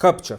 Капча.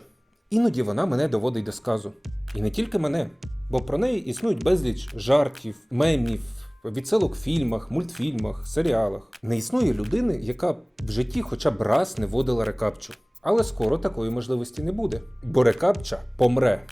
Іноді вона мене доводить до сказу. І не тільки мене, бо про неї існують безліч жартів, мемів, відсилок в фільмах, мультфільмах, серіалах. Не існує людини, яка в житті хоча б раз не водила рекапчу. Але скоро такої можливості не буде, бо рекапча помре.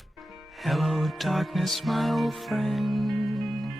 Hello, darkness, my old friend.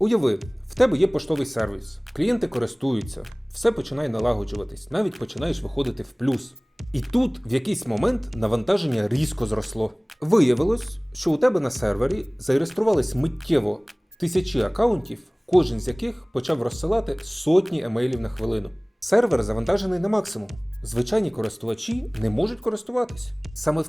Уяви, в тебе є поштовий сервіс, клієнти користуються, все починає налагоджуватись, навіть починаєш виходити в плюс. І тут в якийсь момент навантаження різко зросло. Виявилось, що у тебе на сервері зареєструвались миттєво тисячі акаунтів, кожен з яких почав розсилати сотні емейлів на хвилину. Сервер завантажений на максимум. Звичайні користувачі не можуть користуватись. Саме в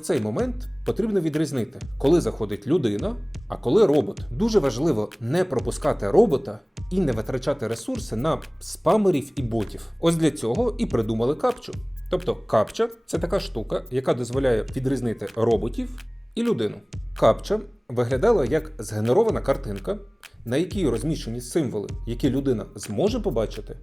цей момент потрібно відрізнити, коли заходить людина, а коли робот. Дуже важливо не пропускати робота і не витрачати ресурси на спамерів і ботів. Ось для цього і придумали капчу. Тобто капча це така штука, яка дозволяє відрізнити роботів і людину. Капча виглядала як згенерована картинка, на якій розміщені символи, які людина зможе побачити,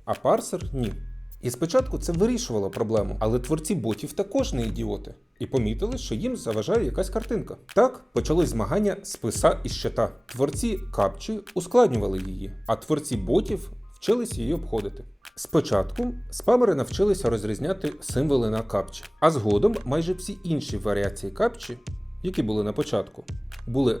а парсер ні. І спочатку це вирішувало проблему, але творці ботів також не ідіоти, і помітили, що їм заважає якась картинка. Так почали змагання з писа і щита. Творці капчі ускладнювали її, а творці ботів вчились її обходити. Спочатку спамери навчилися розрізняти символи на капчі, а згодом майже всі інші варіації капчі, які були на початку, були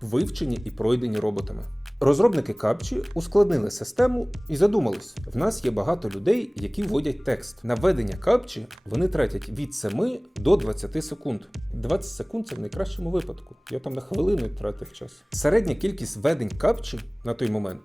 вивчені і пройдені роботами. Розробники капчі ускладнили систему і задумались: в нас є багато людей, які вводять текст. На введення капчі вони тратять від 7 до 20 секунд. 20 секунд це в найкращому випадку. Я там на хвилину тратив час. Середня кількість введень капчі на той момент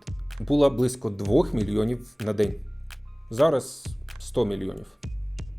була близько 2 мільйонів на день. Зараз 100 мільйонів.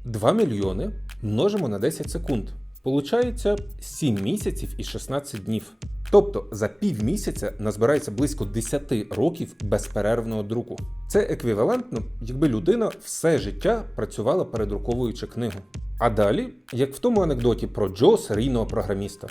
2 мільйони множимо на 10 секунд. Получається 7 місяців і 16 днів. Тобто за півмісяця назбирається близько 10 років безперервного друку. Це еквівалентно, якби людина все життя працювала передруковуючи книгу. А далі, як в тому анекдоті про Джо серійного програміста.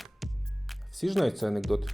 Всі знають цей анекдот?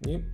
Ні?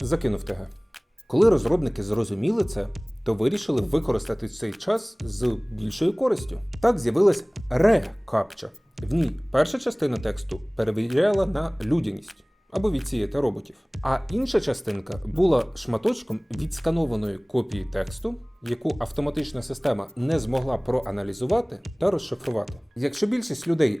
Закинув ТГ. Коли розробники зрозуміли це, то вирішили використати цей час з більшою користю. Так з'явилась ре-капча. В ній перша частина тексту перевіряла на людяність або відсіяти роботів. А інша частинка була шматочком відсканованої копії тексту, яку автоматична система не змогла проаналізувати та розшифрувати. Якщо більшість людей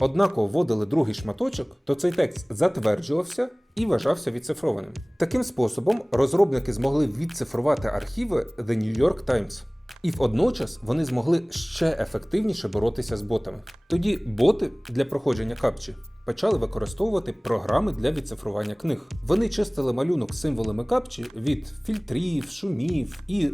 однаково вводили другий шматочок, то цей текст затверджувався і вважався відцифрованим. Таким способом розробники змогли відцифрувати архіви The New York Times. І водночас вони змогли ще ефективніше боротися з ботами. Тоді боти для проходження капчі почали використовувати програми для відцифрування книг. Вони чистили малюнок символами капчі від фільтрів, шумів і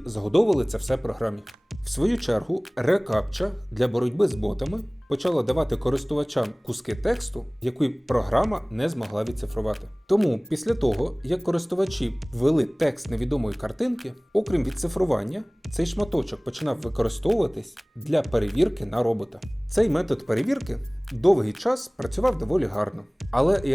згодовували це все програмі. В свою чергу, рекапча для боротьби з ботами почала давати користувачам куски тексту, які програма не змогла відцифрувати. Тому після того, як користувачі ввели текст невідомої картинки, окрім відцифрування, цей шматочок починав використовуватись для перевірки на робота. Цей метод перевірки довгий час працював доволі гарно, але і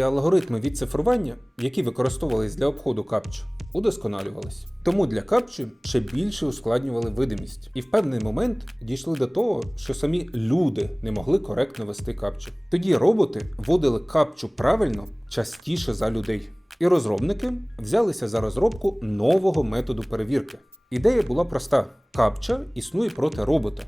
алгоритми відцифрування, які використовувались для обходу капчу, удосконалювались. Тому для капчі ще більше ускладнювали видимість, і в певний момент дійшли до того, що самі люди не могли коректно вести капчу. Тоді роботи вводили капчу правильно частіше за людей. І розробники взялися за розробку нового методу перевірки. Ідея була проста: капча існує проти робота.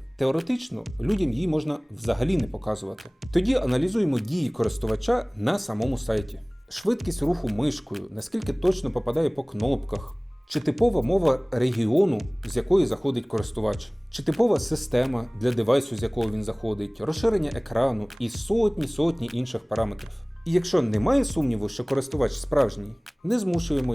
Теоретично людям її можна взагалі не показувати. Тоді аналізуємо дії користувача на самому сайті. Швидкість руху мишкою, наскільки точно попадає по кнопках, чи типова мова регіону, з якої заходить користувач, чи типова система для девайсу, з якого він заходить, розширення екрану і сотні сотні інших параметрів. І якщо немає сумніву, що користувач справжній, не змушуємо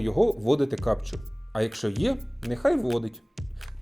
його вводити капчу. А якщо є, нехай вводить.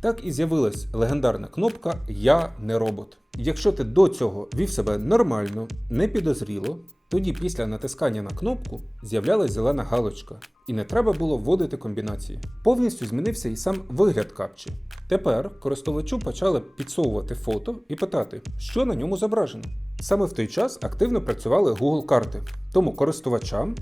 Так і з'явилась легендарна кнопка Я не робот. Якщо ти до цього вів себе нормально, не підозріло, тоді після натискання на кнопку з'являлась зелена галочка, і не треба було вводити комбінації. Повністю змінився і сам вигляд капчі. Тепер користувачу почали підсовувати фото і питати, що на ньому зображено. Саме в той час активно працювали Google карти, тому користувачам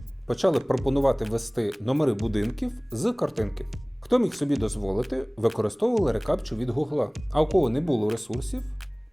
почали пропонувати ввести номери будинків з картинки. Хто міг собі дозволити, використовували рекапчу від Google, а у кого не було ресурсів,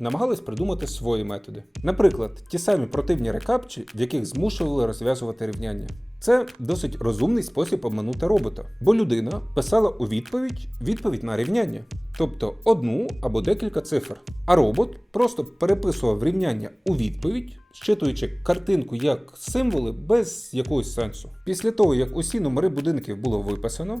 намагались придумати свої методи. Наприклад, ті самі противні рекапчі, в яких змушували розв'язувати рівняння. Це досить розумний спосіб обманути робота, бо людина писала у відповідь відповідь на рівняння, тобто одну або декілька цифр. А робот просто переписував рівняння у відповідь, щитуючи картинку як символи без якогось сенсу. Після того, як усі номери будинків було виписано,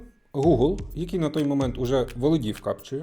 Google, який на той момент уже володів капчею,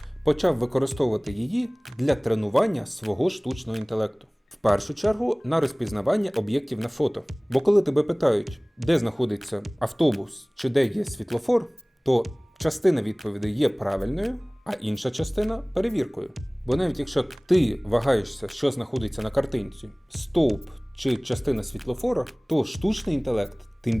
почав використовувати її для тренування свого штучного інтелекту. В першу чергу на розпізнавання об'єктів на фото. Бо коли тебе питають, де знаходиться автобус чи де є світлофор, то частина відповіді є правильною, а інша частина перевіркою. Бо навіть якщо ти вагаєшся, що знаходиться на картинці, стовп чи частина світлофора, то штучний інтелект тим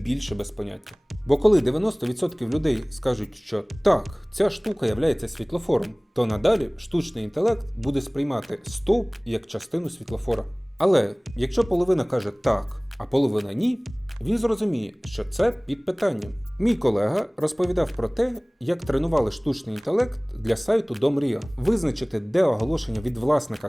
більше без поняття. Бо коли 90% людей скажуть, що так, ця штука є світлофором, то надалі штучний інтелект буде сприймати стовп як частину світлофора. Але якщо половина каже так, а половина ні, він зрозуміє, що це під питанням. Мій колега розповідав про те, як тренували штучний інтелект для сайту Домрія. Визначити, де оголошення від власника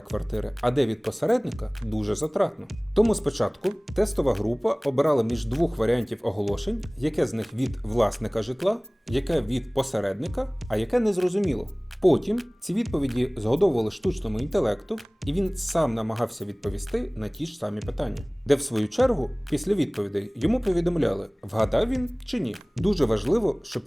квартири, а де від посередника, дуже затратно. Тому спочатку тестова група обирала між двох варіантів оголошень, яке з них від власника житла, яке від посередника, а яке незрозуміло. Потім ці відповіді згодовували штучному інтелекту, і він сам намагався відповісти на ті ж самі питання, де в свою чергу, після відповідей йому повідомляли, вгадав він чи ні. Дуже важливо, щоб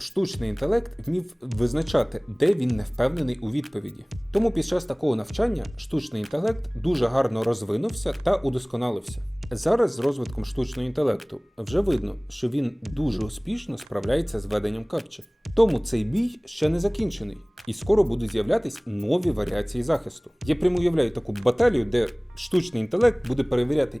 штучний інтелект вмів визначати, де він не впевнений у відповіді. Тому під час такого навчання штучний інтелект дуже гарно розвинувся та удосконалився. Зараз з розвитком штучного інтелекту вже видно, що він дуже успішно справляється з веденням капчі. Тому цей бій ще не закінчений, і скоро будуть з'являтись нові варіації захисту. Я прямо уявляю таку баталію, де штучний інтелект буде перевіряти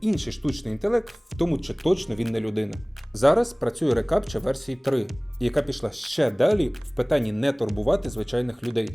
інший штучний інтелект в тому, чи точно він не людина. Зараз працює рекапча версії 3, яка пішла ще далі в питанні не турбувати звичайних людей.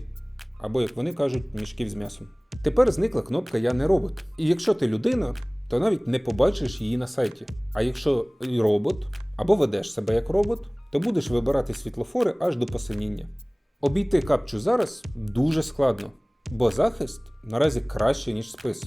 Або, як вони кажуть, мішків з м'ясом. Тепер зникла кнопка Я не робот. І якщо ти людина, то навіть не побачиш її на сайті. А якщо робот або ведеш себе як робот, то будеш вибирати світлофори аж до посиніння. Обійти капчу зараз дуже складно, бо захист наразі краще, ніж спис.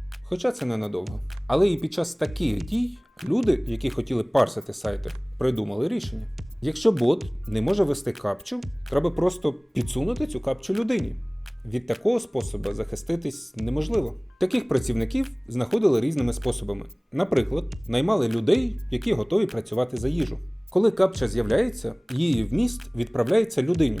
Хоча це ненадовго. Але і під час таких дій люди, які хотіли парсити сайти, придумали рішення. Якщо бот не може вести капчу, треба просто підсунути цю капчу людині. Від такого способу захиститись неможливо. Таких працівників знаходили різними способами. Наприклад, наймали людей, які готові працювати за їжу. Коли капча з'являється, її вміст відправляється людині.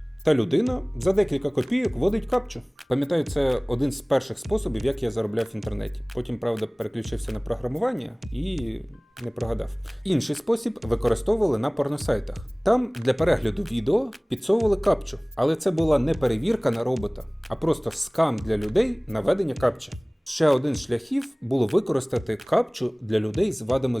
Та людина за декілька копійок вводить капчу. Пам'ятаю, це один з перших способів, як я заробляв в інтернеті. Потім, правда, переключився на програмування і не прогадав. Інший спосіб використовували на порносайтах. Там для перегляду відео підсовували капчу, але це була не перевірка на робота, а просто скам для людей на ведення капчі. Ще один з шляхів було використати капчу для людей з вадами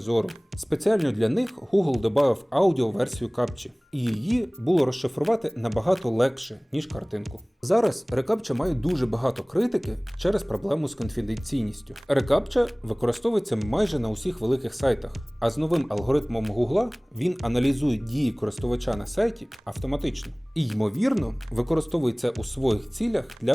зору. Спеціально для них Google додав аудіоверсію капчі, і її було розшифрувати набагато легше, ніж картинку. Зараз рекапча має дуже багато критики через проблему з конфіденційністю. Рекапча використовується майже на усіх великих сайтах, а з новим алгоритмом Google він аналізує дії користувача на сайті автоматично і, ймовірно, використовується у своїх цілях для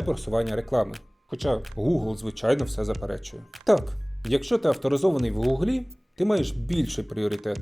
просування реклами. Хоча Google, звичайно, все заперечує. Так, якщо ти авторизований в Google, ти маєш більший пріоритет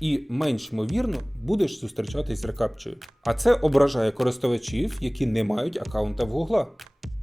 і менш ймовірно будеш зустрічатись з рекапчею. А це ображає користувачів, які не мають аккаунта в Google.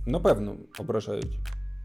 Напевно, ображають.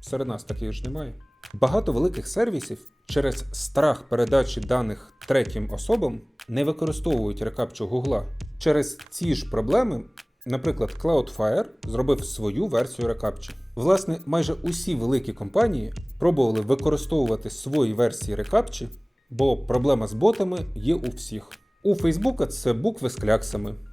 Серед нас таких ж немає. Багато великих сервісів через страх передачі даних третім особам не використовують рекапчу Google. Через ці ж проблеми Наприклад, Cloudflare зробив свою версію рекапчі. Власне, майже усі великі компанії пробували використовувати свої версії рекапчі, бо проблема з ботами є у всіх. У Facebook це букви з кляксами,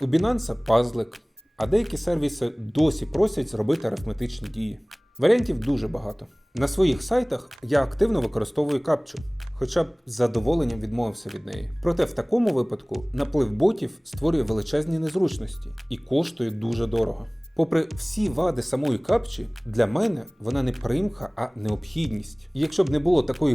у Binance пазлик, а деякі сервіси досі просять зробити арифметичні дії. Варіантів дуже багато. На своїх сайтах я активно використовую капчу, хоча б з задоволенням відмовився від неї. Проте в такому випадку наплив ботів створює величезні незручності і коштує дуже дорого. Попри всі вади самої капчі, для мене вона не примха, а необхідність. Якщо б не було такої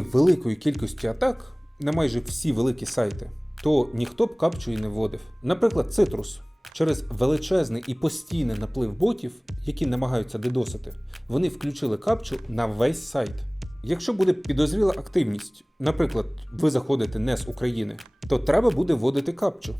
великої кількості атак на майже всі великі сайти, то ніхто б капчу і не вводив. Наприклад, Citrus. Через величезний і постійний наплив ботів, які намагаються дедосити, вони включили капчу на весь сайт. Якщо буде підозріла активність, наприклад, ви заходите не з України, то треба буде вводити капчу.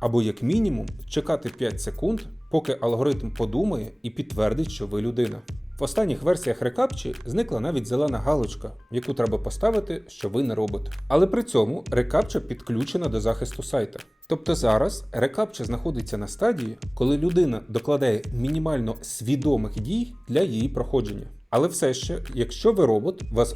Або як мінімум чекати 5 секунд, поки алгоритм подумає і підтвердить, що ви людина. В останніх версіях рекапчі зникла навіть зелена галочка, яку треба поставити, що ви не робот. Але при цьому рекапча підключена до захисту сайта. Тобто зараз рекапча знаходиться на стадії, коли людина докладає мінімально свідомих дій для її проходження. Але все ще, якщо ви робот, вас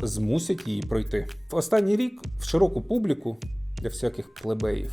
змусять її пройти. В останній рік в широку публіку для всяких плебеїв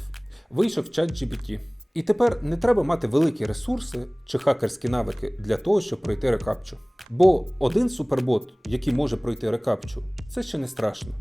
вийшов чат GPT. І тепер не треба мати великі ресурси чи хакерські навики для того, щоб пройти рекапчу. Бо один супербот, який може пройти рекапчу, це ще не страшно.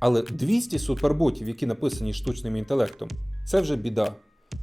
Але 200 суперботів, які написані штучним інтелектом, це вже біда,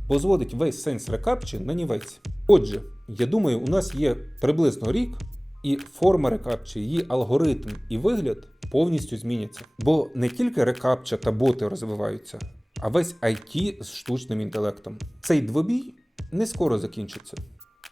бо зводить весь сенс рекапчі на нівець. Отже, я думаю, у нас є приблизно рік, і форма рекапчі, її алгоритм і вигляд повністю зміняться. Бо не тільки рекапча та боти розвиваються, а весь IT з штучним інтелектом. Цей двобій не скоро закінчиться.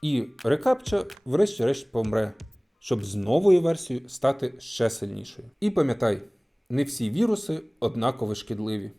І рекапча, врешті-решт, помре, щоб з новою версією стати ще сильнішою. І пам'ятай, не всі віруси однаково шкідливі.